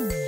Ooh.